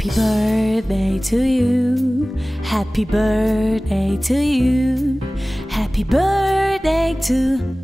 Happy birthday to you. Happy birthday to you. Happy birthday to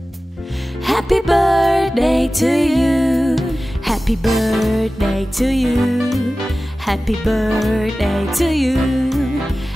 Happy birthday to you. Happy birthday to you. Happy birthday to you.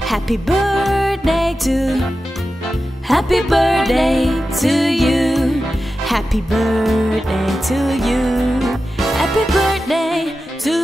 Happy birthday to Happy birthday to you. Happy birthday to you. Happy birthday to.